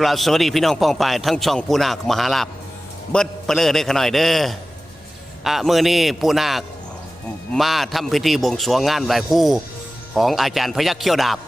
กราบสวัสดีพี่น้องป้องปายทั้งช่องปูนาคมหาลาบเบิดเปลือได้ขน่อยเด้ออะมื่อนี้ปูนาคมาทำพิธีบวงสรวงงานไหว้ครู่ของอาจารย์พยัคฆ์เขี้ยวดาบ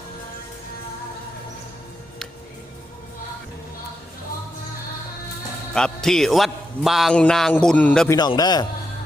ครับที่วัดบางนางบุญเด้อพี่น้องเด้อ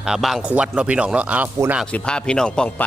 อ่าบางขวัดเนาะพี่น้องเนาะอ้าวปูนาคสิพาพี่น้องป้องไป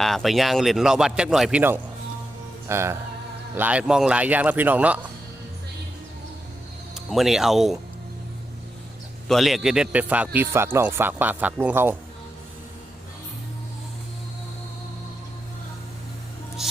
อ่าไปย่างเล่นรอบวัดจักหน่อยพี่น้องอ่าหลายมองหลายอย่างนะพี่น้องเนาะ เมื่อนี้เอา ตัวเลขเด็ดๆไปฝากพี่ฝากน้องฝากป้าฝากลุงเฮา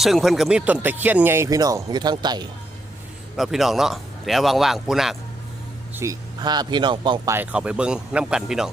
ซึ่งเพิ่นก็มีต้นตะเคียนใหญ่พี่น้องอยู่ทางใต้เนาพี่น้องเนาะเดี๋ยวว่างๆปูนาคสิพาพี่น้องป้องไปเขาไปเบิ้งน้ำกันพี่น้อง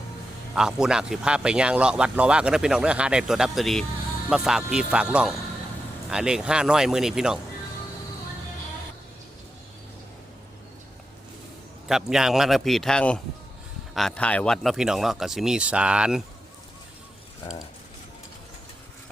อ่าผู้นักสิพาไปย่างเลาะวัดเลาะว่ากันนะพี่น้องเนื้อหาได้ตัวดับตัวดี มาฝากพี่ฝากน้องอ่าเลขห้าน้อยมือนี่พี่น้อง กับย่างมาทางพี่ทางอ่าถ่ายวัดเนาะพี่น้องเนาะก็สิมีศาลอ่า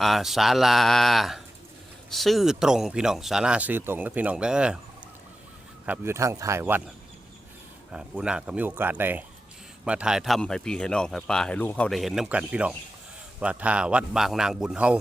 อ่าศาลาซื่อตรงพี่น้องศาลาซื่อตรงนะพี่น้องเด้อครับอยู่ทางถ่ายวัดอ่าผู้นาก็มีโอกาสได้มาถ่ายทำให้พี่ให้น้องให้ป้าให้ลุงเขาได้เห็นน้ำกันพี่น้อง ว่าถ้าวัดบางนางบุญเฮา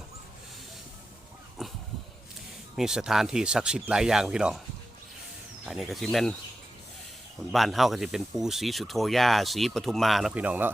มีสถานที่ศักดิ์สิทธิ์หลายอย่างพี่น้อง อันนี้ก็สิแม่น บ้านเฮาก็จะเป็นปูศรีสุโธย่าศรีปทุมมาเนาะพี่น้องเนาะ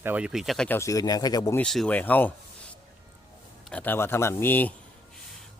แต่ว่าจะพี่จักเขาเจ้าซื้ออนหยังเขาเจะบ่มีซื้อไว้เฮาแต่ว่าทางนั้นมี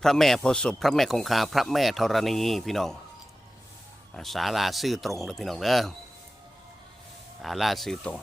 พระแม่โพธิ์ศพพระแม่คงคาพระแม่ธรณีพี่น้องอ่าศาลาซื่อตรงเลยพี่น้องเด้อศาลาซื่อตรง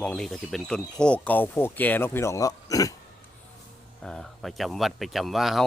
มองนี่ก็จะเป็นต้นโพเก่าโพแก่เนาะพี่น้องเนาะ อ่าไปจำวัดไปจำว่าเฮา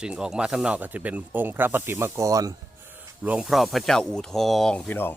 สิ่งออกมาทางนอกก็จะเป็นองค์พระปฏิมากร หลวงพ่อพระเจ้าอู่ทองพี่น้อง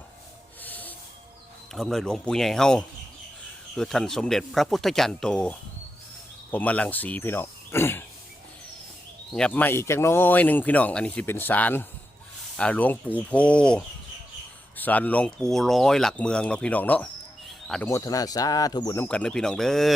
ทำโดยหลวงปู่ใหญ่เฮาคือท่านสมเด็จพระพุทธจารย์โต ผมมาลังสีพี่น้องหยับมาอีกจักน้อยหนึ่งพี่น้อง อันนี้สิเป็นศาลอ่าหลวงปู่โพศาลหลวงปู่ร้อยหลักเมืองเนาะพี่น้องเนาะอนุโมทนาสาธุบุญน้ำกันเด้อพี่น้องเด้อ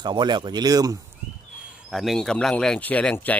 เข้ามาแล้วก็อย่าลืมอันหนึ่งกำลังแรงเชียร์แรงใจ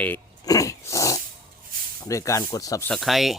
ด้วยการกด subscribe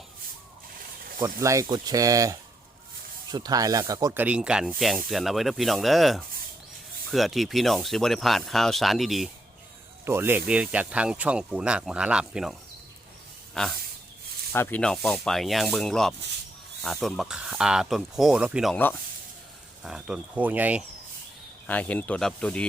กดไลค์กดแชร์ สุดท้ายแล้วก็กดกระดิ่งกันแจ้งเตือนเอาไว้เด้อพี่น้องเด้อเพื่อที่พี่น้องสิบริพลาดข่าวสารดีๆตัวเลขด้จากทางช่องปู่นาคมหาลาภพี่น้องอะถ้าพี่น้องปองไปย่างเบิ้งรอบอ่าต้นบักอ่าต้นโพเนาะพี่น้องเนาะอ่าต้นโพใหญ่หาเห็นตัวดับตัวดี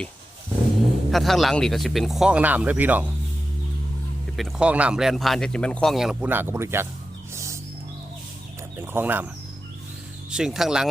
ถ้าทางหลังนี่ก็สิเป็นคลองน้ำเลยพี่น้องจะเป็นคลองน้ำแลนพานจะจะเป็นคลองหยังหรอปูนาคก็บริจัก เป็นคลองน้ำซึ่งทางหลัง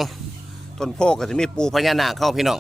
ต้นโพก็จะมีปูพญานาคเข้าพี่น้อง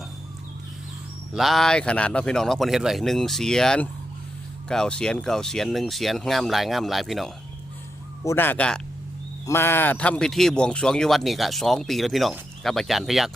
ลายขนาดเนาะพี่น้องเนาะคนเฮ็ดไว้หนึ่งเสียนเก้าเสียนเก้าเสียนหนึ่งเสียนงามหลายงามหลายพี่น้องผู้นากะมาทำพิธีบวงสรวงอยู่วัดนี่กะสองปีแล้วพี่น้องกับอาจารย์พยัก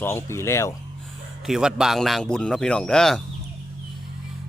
สองปีแล้ว ที่วัดบางนางบุญเนาะพี่น้องเด้อ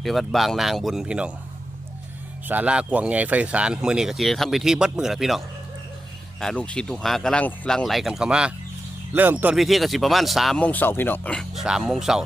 ที่วัดบางนางบุญพี่น้อง ศาลากวางไงไฟสารมือนี่ก็จะได้ทำพิธีเบัดมือล้วพี่น้องอาลูกศิษย์ลูกหากำลังลังไหลกันเข้ามาเริ่มต้นพิธีก็สิประมาณสามโมงเสาพี่น้องสามโมงเสา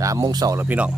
สามโมงเสาแล้วพี่น้อง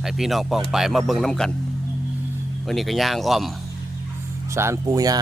ให้พี่น้องปองไปมาเบิ่งน้ำกันวันนี้ก็ย่างอ้อมสารปูยา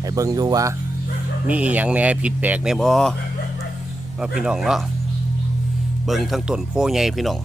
ให้เบิ่งอยู่ว่ามีอหย่างแหน่ผิดแปลกแน่บ่เนาะพี่น้องเนาะเบิ่งทั้งต้นโพใหญ่พี่น้อง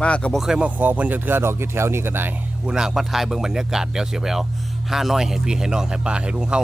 มาก็บ่เคยมาขอเพิ่นจักเทื่อดอกอยู่แถวนี้ก็ได้ผู้นางพัดทายเบิ่งบรรยากาศเดี๋ยวเสียไปเอาห้าน้อยให้พี่ให้น้องให้ป้าให้ลุงเฮา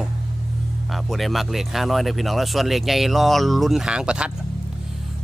อ่าผู้ใดมักเลขห้าน้อยได้พี่น้องแล้วส่วนเลขใหญ่รอลุ้นหางประทัด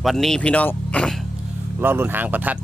วันนี้พี่น้อง รอลุ้นหางประทัด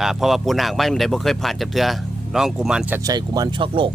อ่าเพราะว่าปูนางไม่ได้บ่เคยผ่านจักเทื่อน้องกุมารชัดชัยกุมารชอกโลก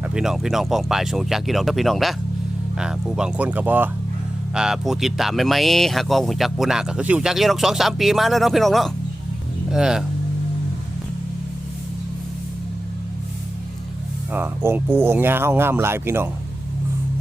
อ่าพี่น้องพี่น้องป้องปลายสูงจักกี่ดอกเด้อพี่น้องเด้ออ่าผู้บางคนก็บ่อ่าผู้ติดตามไม่ไหมหากก็หูจักปูนาคก็คือสิหูจักยี่ดอกสองสามปีมาแล้วเนาะพี่น้องเนาะ เออองค์ปูองค์ย่าเฮางามหลายพี่น้อง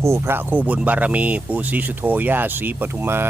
คู่พระคู่บุญบารมี ปู่ศรีสุโธย่าศรีปทุมมา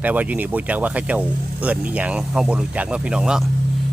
แต่ว่าอยู่นี่บูจักว่าเขาเจ้าเอิ้อนนี่หยังเฮาบ่รู้จักเนาะพี่น้องเนาะ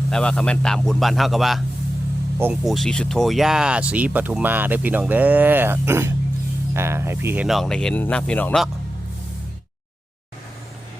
แต่ว่าคำแม่นตามบุญบ้านเฮาก็ว่า องค์ปู่ศรีสุโธย่าศรีปทุมมาเด้พี่น้องเด้ออ่าให้พี่เห็นน้องได้เห็นนะพี่น้องเนาะ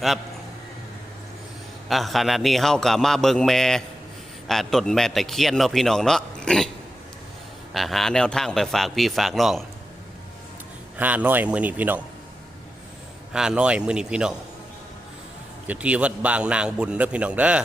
ครับ อะขนาดนี้เฮากับมาเบิงแม่อ่าต้นแม่ตะเคียนเนาะพี่น้องเนาะ อ่าหาแนวทางไปฝากพี่ฝากน้องห้าน้อยมือนี่พี่น้องห้าน้อยมือนี่พี่น้องอยู่ที่วัดบางนางบุญเด้อพี่น้องเด้อ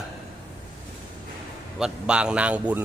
วัดบางนางบุญ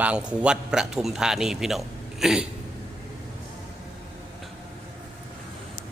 บางคูวัดประทุมธานีพี่น้อง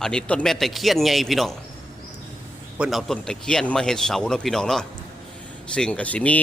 อันนี้ต้นแม่ตะเคียนไงพี่น้อง เพิ่นเอาต้นตะเคียนมาเฮ็ดเสาเนาะพี่น้องเนาะซึ่งก็สิมี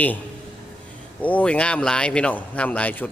โอ้ยงามหลายพี่น้องงามหลายชุด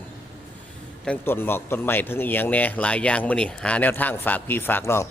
ทั้งต้นหมอกต้นไม้ทั้งอีหยังแน่หลายอย่างมื้อนี้หาแนวทางฝากพี่ฝากน้อง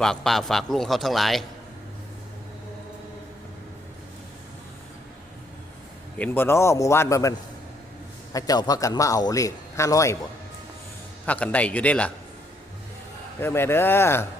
ฝากป้าฝากลุงเขาทั้งหลาย เห็นบ่เนาะหมู่บ้านมันมันพระเจ้าพากันมาเอาเลขห้าน้อยบ่พากันได้อยู่ได้ล่ะเด้อแม่เด้อ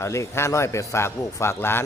เอาเลขห้าน้อยไปฝากลูกฝากหลาน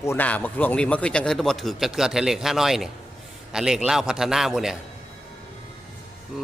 ปูหน้ามาช่วงนี้มันคือจังเคยตัวบถือจะเกลือแทเลขห้าน้อยเนี่ยอันเลขเล่าพัฒนามูเนี่ยอื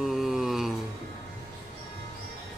ม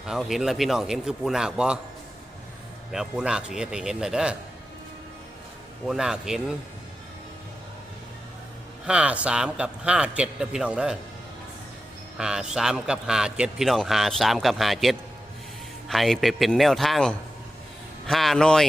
เอาเห็นแล้วพี่น้องเห็นคือปูนาคบ่เดี๋ยวปูนาคสิเฮ็ดให้เห็นเลยเด้อปูนาคเห็นห้าสามกับห้าเจ็ดเด้อพี่น้องเด้อห้าสามกับห้าเจ็ดพี่น้องห้าสามกับห้าเจ็ด ให้ไปเป็นแนวทางห้าน้อย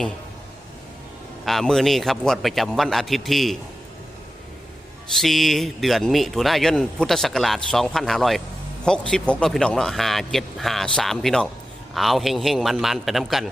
อมือนี้ครับงวดประจำวันอาทิตย์ที่ 4 เดือนมิถุนายนพุทธศักราช 2566เนาะพี่น้องเนาะ5 7 5 3 พี่น้อง เอาเฮงเฮงมันมันๆไปน้ำกัน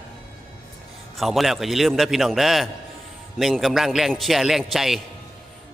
เขามาแล้วก็อย่าลืมเด้อพี่น้องเด้อหนึ่งกำลังแรงเชียร์แรงใจ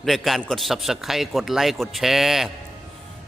ด้วยการกด subscribe กดไลค์กดแชร์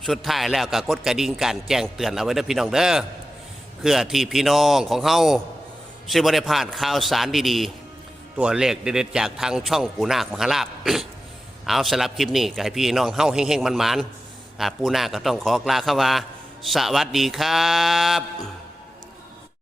สุดท้ายแล้วก็กดกระดิ่งการแจ้งเตือนเอาไว้เด้อพี่น้องเด้อ เพื่อที่พี่น้องของเฮาสิบได้พลาดข่าวสารดีๆ ตัวเลขเด็ดๆจากทางช่องปูนาคมหาลาภเอาสำหรับคลิปนี้ก็ให้พี่น้องเฮาเฮ้งๆมันๆปูนาคก็ต้องขอกลาเข้าว่า สวัสดีครับ